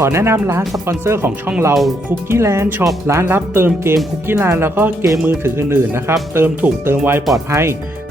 ขอแนะนำร้านสปอนเซอร์ของช่องเรา Cookie Land Shop ร้านรับเติมเกม Cookie Land แล้วก็เกมมือถืออื่นๆนะครับ เติมถูกเติมไวปลอดภัย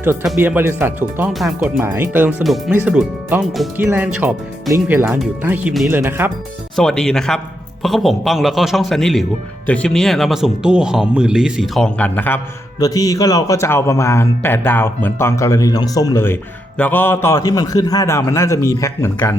จดทะเบียนบริษัทถูกต้องตามกฎหมาย เติมสนุกไม่สะดุดต้อง Cookie Land Shop ลิงก์เพจร้านอยู่ใต้คลิปนี้เลยนะครับ สวัสดีนะครับพบกับผมป้องแล้วก็ช่องซันนี่หลิว เดี๋ยวคลิปนี้เรามาสุ่มตู้หอมหมื่นลี้สีทองกันนะครับ โดยที่ก็เราก็จะเอาประมาณ 8 ดาวเหมือนตอนกรณีน้องส้มเลย แล้วก็ตอนที่มันขึ้น 5 ดาวมันน่าจะมีแพ็คเหมือนกัน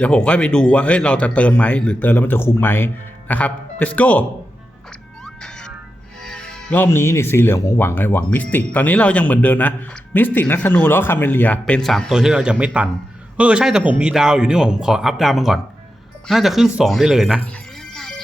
ดี๋ยวผมก็ไปดูว่าเอ้ยเราจะเติมไหมหรือเติมแล้วมันจะคุ้มไหมนะครับ let's go รอบนี้นี่สีเหลืองผมหวังไงหวังมิสติก ตอนนี้เรายังเหมือนเดิมนะมิสติกนักธนูแล้วคาเมเลียเป็น 3 ตัวที่เรายังไม่ตัน เออใช่แต่ผมมีดาวอยู่นี่ว่าผมขออัพดาวมันก่อน น่าจะขึ้น 2 ได้เลยนะ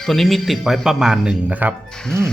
ตัวนี้มีติดไว้ประมาณหนึ่งนะครับ อืม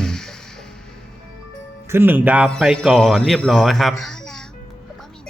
ขึ้นหนึ่งดาวไปก่อนเรียบร้อยครับ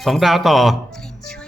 สองดาวต่อ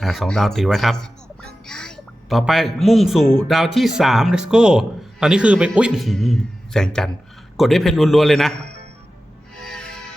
อ่าสองดาวติดไว้ครับ ต่อไปมุ่งสู่ดาวที่3 let's go ตอนนี้คือไปอุ้ยแสงจันทร์กดได้เพชรล้วนๆเลยนะ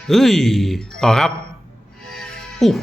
เฮ้ย ต่อครับโอ้โห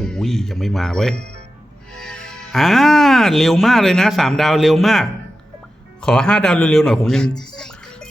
ยังไม่มาเว้ยอ่าเร็วมากเลยนะสามดาวเร็วมาก ขอห้าดาวเร็วๆหน่อยผมยัง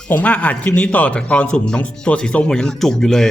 ผมอะอัดคลิปนี้ต่อจากตอนสุ่มน้องตัวสีส้มผมยังจุกอยู่เลย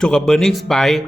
จุกกับ Burning Spike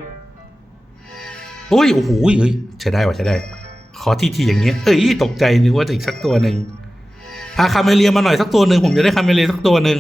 อุ้ยโอ้โหเฮ้ยใช้ได้ว่ะใช้ได้ ขอทีทีอย่างเงี้ย เอ้ยตกใจนึกว่าจะอีกสักตัวหนึ่งพาคาเมเลียมาหน่อยสักตัวหนึ่งผมจะได้คาเมเลียสักตัวหนึ่ง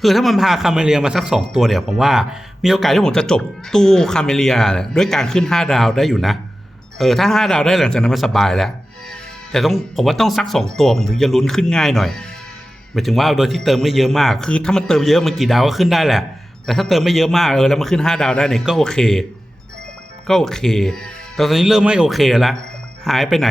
คือถ้ามันพาคาเมเลียมาสักสองตัวเนี่ยผมว่ามีโอกาสที่ผมจะจบตู้คาเมเลียด้วยการขึ้นห้าดาวได้อยู่นะ เออถ้าห้าดาวได้หลังจากนั้นมันสบายแล้ว แต่ต้องผมว่าต้องสักสองตัวผมถึงจะลุ้นขึ้นง่ายหน่อยหมายถึงว่าโดยที่เติมไม่เยอะมาก คือถ้ามันเติมเยอะมันกี่ดาวก็ขึ้นได้แหละ แต่ถ้าเติมไม่เยอะมากเออแล้วมันขึ้นห้าดาวได้เนี่ยก็โอเค ก็โอเค แต่ตอนนี้เริ่มไม่โอเคละหายไปไหน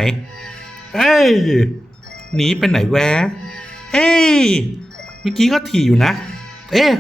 เอ้ยหนีไปไหนแวะเอ้ยเมื่อกี้ก็ถี่อยู่นะ เอ๊ะ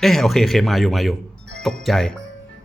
เอ๊ะโอเคโอเคมาอยู่มาอยู่ ตกใจ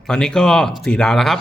ตอนนี้ก็สี่ดาวแล้วครับ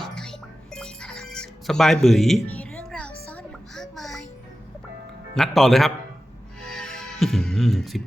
สบายบื๋ยมีเรื่องราวซ่อนอยู่มากมายนัดต่อเลยครับสิบ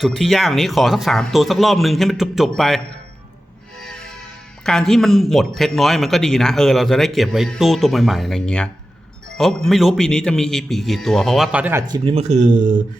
จุดที่ย่างนี้ขอสักสามตัวสักรอบหนึ่งให้มันจบๆไป การที่มันหมดเพชรน้อยมันก็ดีนะ เออเราจะได้เก็บไว้ตู้ตัวใหม่ๆอะไรเงี้ยเพราะไม่รู้ปีนี้จะมีอีปีกี่ตัว เพราะว่าตอนที่อัดคลิปนี้มันคือ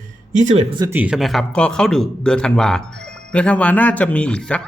21พฤศจิกายนใช่ไหมครับ ก็เข้าเดือนเดือนธันวาเดือนธันวาน่าจะมีอีกสัก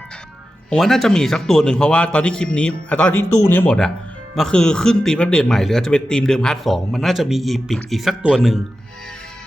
ผมว่าน่าจะมีสักตัวหนึ่งเพราะว่าตอนที่คลิปนี้ตอนที่ตู้นี้หมดอะมันคือขึ้นตีมอัปเดตใหม่หรืออาจจะเป็นตีมเดิมพาร์ทสองมันน่าจะมีอีพิกอีกสักตัวหนึ่ง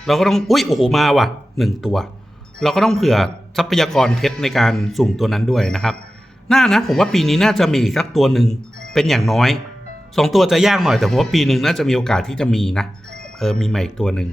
เราก็ต้องอุ้ยโอ้โหมาว่ะหนึ่งตัว เราก็ต้องเผื่อทรัพยากรเพชรในการสุ่มตัวนั้นด้วยนะครับ น่านะ ผมว่าปีนี้น่าจะมีอีกสักตัวหนึ่งเป็นอย่างน้อยสองตัวจะยากหน่อยแต่ผมว่าปีหนึ่งน่าจะมีโอกาสที่จะมีนะเออมีใหม่อีกตัวหนึ่ง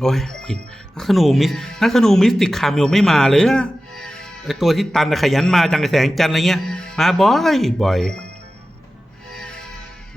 โอ้ยผิดนักธนูมิสนักธนูมิสติกคาเมลไม่มาเลยไอตัวที่ตันขยันมาจังแสงจันอะไรเงี้ย มาบ่อยบ่อย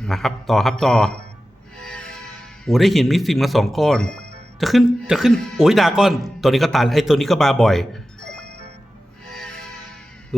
นะครับต่อครับต่อโอ้ได้หินมิสติกมาสองก้อน จะขึ้นจะขึ้นโอ้ยดาก้อนตัวนี้ก็ตันไอตัวนี้ก็มาบ่อย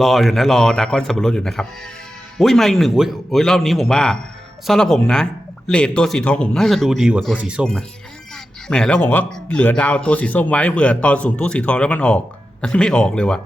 รออยู่นะรอดากอนสับปะรดอยู่นะครับอุ้ยมาอีกหนึ่งอุ้ยอุ้ยรอบนี้ผมว่าสำหรับผมนะเลดตัวสีทองผมน่าจะดูดีกว่าตัวสีส้มนะแหมแล้วผมก็เหลือดาวตัวสีส้มไว้เผื่อตอนสูงตู้สีทองแล้วมันออกแล้วไม่ออกเลยว่ะ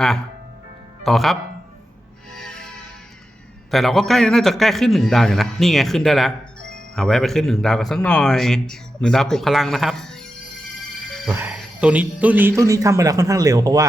อะ ต่อครับ แต่เราก็ใกล้น่าจะใกล้ขึ้นหนึ่งดาวอยู่นะนี่ไงขึ้นได้แล้วเอาแวะไปขึ้นหนึ่งดาวกันสักหน่อยหนึ่งดาวปลุกพลังนะครับ ตัวนี้ตัวนี้ตัวนี้ทำเวลาค่อนข้างเร็วเพราะว่า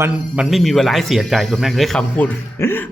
มันมันไม่มีเวลาให้เสียใจตัวแม่งเลยคำพูด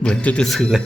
เหมือนจุดสื่อเลย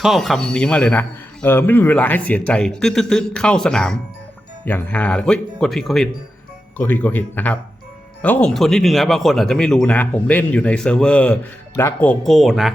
ชอบคำนี้มากเลยนะเออไม่มีเวลาให้เสียใจตืดตืดตืดเข้าสนาม อย่างฮาเลยเอ้ยกดผิดกดผิดกดผิดกดผิดนะครับแล้วผมทวนนิดนึงนะบางคนอาจจะไม่รู้นะ ผมเล่นอยู่ในเซิร์ฟเวอร์ดักโกโก้นะ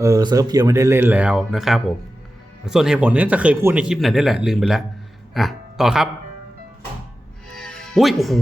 เออเซิร์ฟเพียไม่ได้เล่นแล้วนะครับผมส่วนเหตุผลนี้จะเคยพูดในคลิปไหนได้แหละลืมไปแล้วอะต่อครับอุ้ยโอ้โห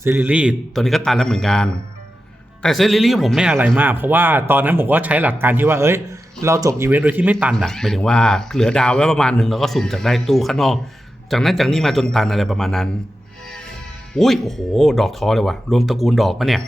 เซริลี่ตัวนี้ก็ตันแล้วเหมือนกัน แต่เซริลี่ผมไม่อะไรมาก เพราะว่าตอนนั้นผมก็ใช้หลักการที่ว่าเอ้ย เราจบอีเวนต์โดยที่ไม่ตันอะหมายถึงว่าเหลือดาวไว้ประมาณหนึ่งแล้วก็สุ่มจากได้ตู้ข้างนอก จากนั้นจากนี้มาจนตันอะไรประมาณนั้น อุ้ยโอ้โห ดอกทอเลยว่ะ รวมตระกูลดอกปะเนี่ย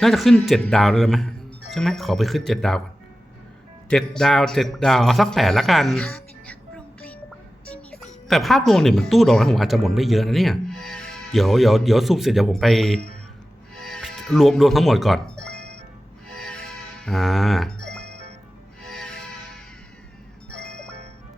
น่าจะขึ้นเจ็ดดาวเลยไหมใช่ไหมขอไปขึ้นเจ็ดดาวก่อนเจ็ดดาวเจ็ดดาวเอาสักแปดละกัน แต่ภาพรวมเนี่ยมันตู้ดอกนะผมอาจจะหมดไม่เยอะนะเนี่ย เดี๋ยวเดี๋ยวเดี๋ยวสุ่มเสร็จเดี๋ยวผมไป รวมรวมทั้งหมดก่อน อ่า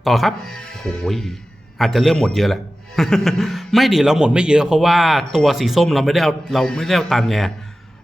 ต่อครับโอ้โหยอาจจะเริ่มหมดเยอะแหละ ไม่ดีเราหมดไม่เยอะเพราะว่าตัวสีส้มเราไม่ได้เอาเราไม่ได้เอาตันไง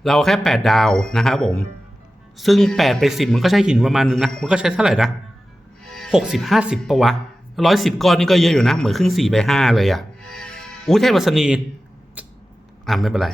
เราแค่แปดดาวนะครับผม ซึ่งแปดไปสิบมันก็ใช้หินประมาณนึงนะ มันก็ใช้เท่าไหร่นะหกสิบห้าสิบปะวะร้อยสิบก้อนนี่ก็เยอะอยู่นะ เหมือนขึ้นสี่ไปห้าเลยอะ่ะอู้เทพวัสนีอะไม่เป็นไร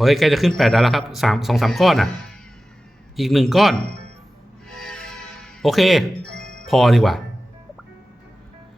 เฮ้ยใกล้จะขึ้นแปดดาวแล้วครับสามสองสามก้อนอะ อีกหนึ่งก้อน โอเค พอดีกว่า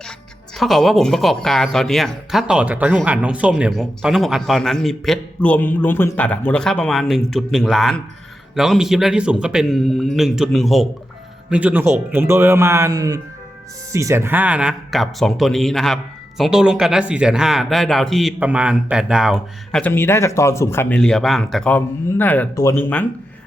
การกำจัดเท่ากับว่าผมประกอบการตอนเนี้ยถ้าต่อจากตอนที่ผมอ่านน้องส้มเนี่ย ตอนนั้นผมอ่านตอนนั้นมีเพชรรวมรวมพื้นตัดอะมูลค่าประมาณ 1.1 ล้าน แล้วก็มีคลิปแรกที่สูงก็เป็น 1.16 1.16 ผมโดนไปประมาณ4,500นะ กับ 2 ตัวนี้นะครับ 2ตัวรวมกันได้4,500ได้ดาวที่ประมาณ8ดาว อาจจะมีได้จากตอนสุ่มคาเมเลียบ้าง แต่ก็น่าจะตัวหนึ่งมั้ง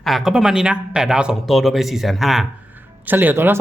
อะก็ประมาณนี้นะ8ดาว2ตัวโดนไป4,500เฉลี่ยตัวละ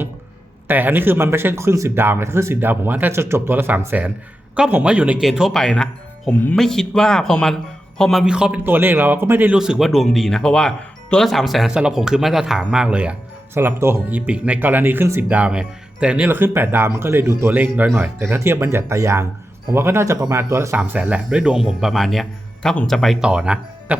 2,200แต่อันนี้คือมันไม่ใช่ขึ้นสิบดาวไงถ้าขึ้นสิบดาวผมว่าถ้าจะจบตัวละสามแสนก็ผมว่าอยู่ในเกณฑ์ทั่วไปนะ ผมไม่คิดว่าพอมาพอมาวิเคราะห์เป็นตัวเลขแล้วก็ไม่ได้รู้สึกว่าดวงดีนะ เพราะว่าตัวละสามแสนสำหรับผมคือมาตรฐานมากเลยอะ สำหรับตัวของอีพิกในกรณีขึ้น 10 ดาวไงแต่อันนี้เราขึ้น 8 ดาวมันก็เลยดูตัวเลขน้อยหน่อย แต่ถ้าเทียบบัญญัติตายาง ผมว่าก็น่าจะประมาณตัวละสามแสนแหละด้วยดวงผมประมาณเนี้ยถ้าผมจะไปต่อนะ แต่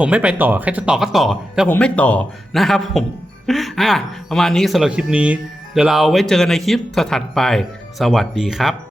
ผมไม่ไปต่อแค่จะต่อก็ต่อ แต่ผมไม่ต่อนะครับผมอะประมาณนี้สำหรับคลิปนี้ เดี๋ยวเราไว้เจอกันในคลิปถัดไป สวัสดีครับ